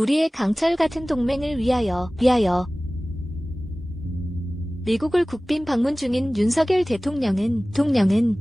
우리의 강철 같은 동맹을 위하여, 위하여. 미국을 국빈 방문 중인 윤석열 대통령은, 통령은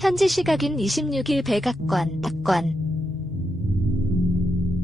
현지 시각인 26일 백악관, 박관.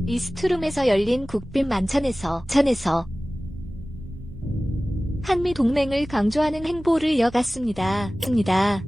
이스트룸에서 열린 국빈 만찬에서, 찬에서 한미 동맹을 강조하는 행보를 이어갔습니다. 습니다.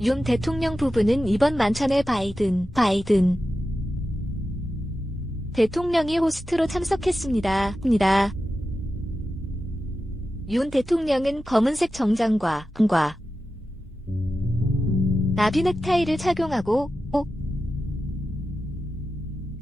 윤 대통령 부부는 이번 만찬에 바이든, 바이든 대통령이 호스트로 참석했습니다. 입니다. 윤 대통령은 검은색 정장과 과 나비 넥타이를 착용하고 오,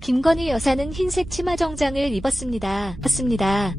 김건희 여사는 흰색 치마 정장을 입었습니다. 입었습니다.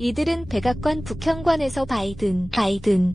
이들은 백악관 북현관에서 바이든, 바이든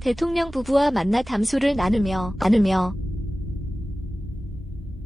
대통령 부부와 만나 담소를 나누며, 나누며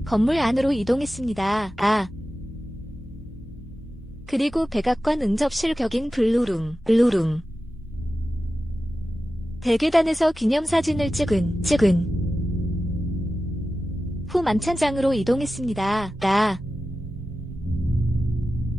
건물 안으로 이동했습니다. 아. 그리고 백악관 응접실 격인 블루룸, 블루룸. 대계단에서 기념사진을 찍은, 찍은. 후 만찬장으로 이동했습니다. 나.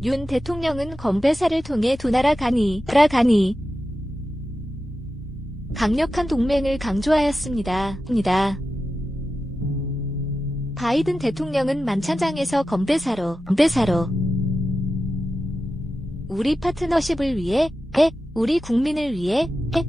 윤 대통령은 건배사를 통해 두 나라 간이, 나라 간이 강력한 동맹을 강조하였습니다. 입니다. 바이든 대통령은 만찬장에서 건배사로, 건배사로 우리 파트너십을 위해, 에, 우리 국민을 위해, 에,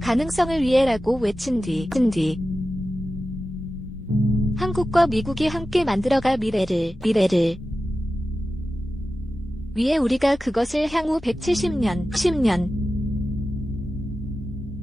가능성을 위해라고 외친 뒤, 친 뒤. 한국과 미국이 함께 만들어갈 미래를, 미래를. 위에 우리가 그것을 향후 170년, 10년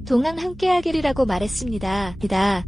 동안 함께하기리라고 말했습니다. 이다.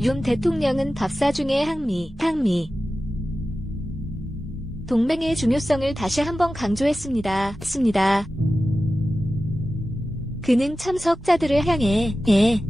윤 대통령은 답사 중에 항미, 항미. 동맹의 중요성을 다시 한번 강조했습니다. 했습니다. 그는 참석자들을 향해, 예.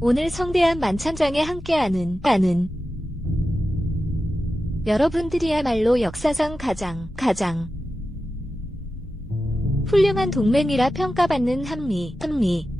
오늘 성대한 만찬장에 함께하는, 하는. 여러분들이야말로 역사상 가장, 가장. 훌륭한 동맹이라 평가받는 한미, 한미.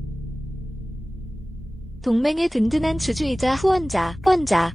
동맹의 든든한 주주이자 후원자, 후원자.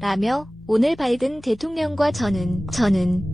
라며 오늘 바이든 대통령과 저는, 저는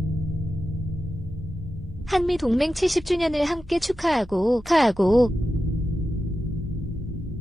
한미 동맹 70주년을 함께 축하하고, 축하하고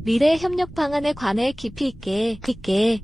미래 협력 방안에 관해 깊이 있게, 있게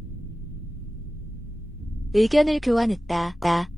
의견을 교환했다. 나.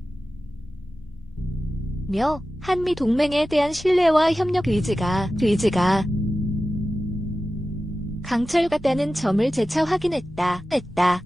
며 한미 동맹에 대한 신뢰와 협력 의지가, 의지가 강철 같다는 점을 재차 확인했다. 했다.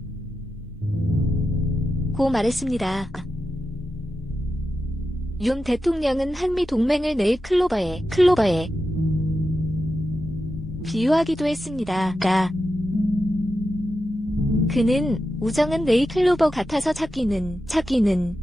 고 말했습니다. 윤 대통령은 한미 동맹을 내일 클로버에, 클로버에 비유하기도 했습니다. 가. 그는 우정은 네이 클로버 같아서 찾기는, 찾기는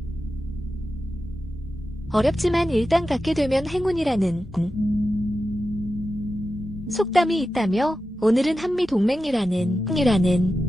어렵지만 일단 갖게 되면 행운이라는 음. 속담이 있다며 오늘은 한미 동맹이라는 이라는.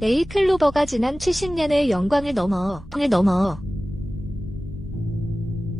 네이 클로버가 지난 70년의 영광을 넘어 을 넘어.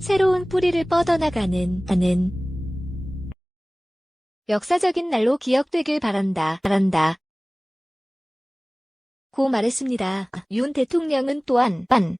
새로운 뿌리를 뻗어나가는 하는. 역사적인 날로 기억되길 바란다 바란다. 고 말했습니다. 윤 대통령은 또한 반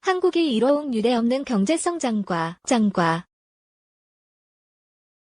한국이 이뤄온 유례없는 경제성장과 장과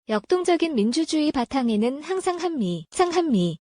역동적인 민주주의 바탕에는 항상 한미, 상한미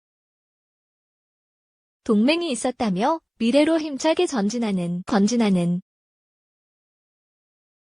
동맹이 있었다며 미래로 힘차게 전진하는, 전진하는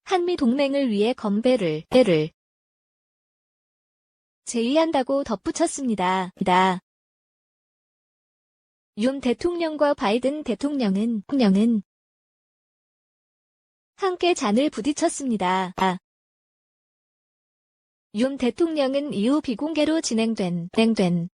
한미 동맹을 위해 건배를, 배를 제의한다고 덧붙였습니다. 다. 윤 대통령과 바이든 대통령은, 대통령은 함께 잔을 부딪혔습니다. 아. 윤 대통령은 이후 비공개로 진행된, 진행된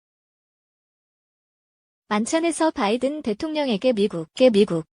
만찬에서 바이든 대통령에게 미국계 미국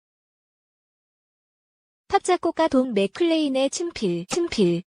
팝 작곡가 돈 맥클레인의 친필, 친필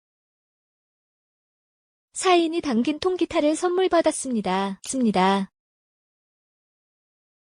사인이 담긴 통기타를 선물 받았습니다. 습니다.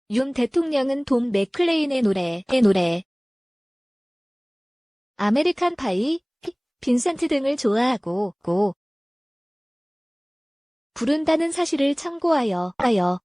윤 대통령은 돈 맥클레인의 노래, 의 노래 아메리칸 파이, 빈센트 등을 좋아하고 고 부른다는 사실을 참고하여 하여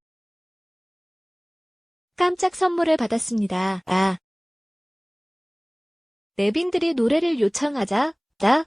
깜짝 선물을 받았습니다. 아. 내빈들이 노래를 요청하자 자.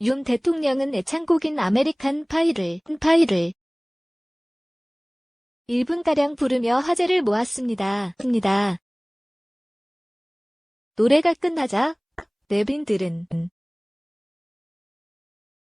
윤 대통령은 애창곡인 아메리칸 파이를 파이를 1분가량 부르며 화제를 모았습니다. 입니다. 노래가 끝나자 내빈들은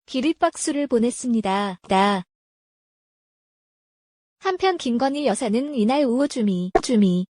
기립박수를 보냈습니다. 나. 한편 김건희 여사는 이날 오후 주미, 주미.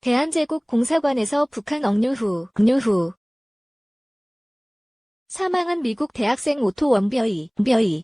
대한제국 공사관에서 북한 억류 후, 억류 후. 사망한 미국 대학생 오토 원벼이, 벼이.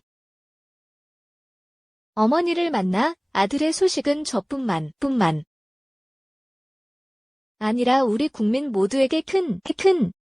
어머니를 만나 아들의 소식은 저뿐만, 뿐만. 아니라 우리 국민 모두에게 큰, 큰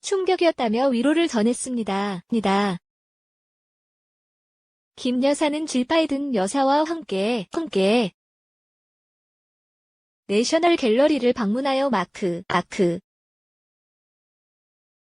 충격이었다며 위로를 전했습니다. 니다. 김 여사는 질바이든 여사와 함께, 함께 내셔널 갤러리를 방문하여 마크, 마크,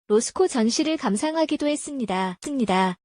로스코 전시를 감상하기도 했습니다. 습니다.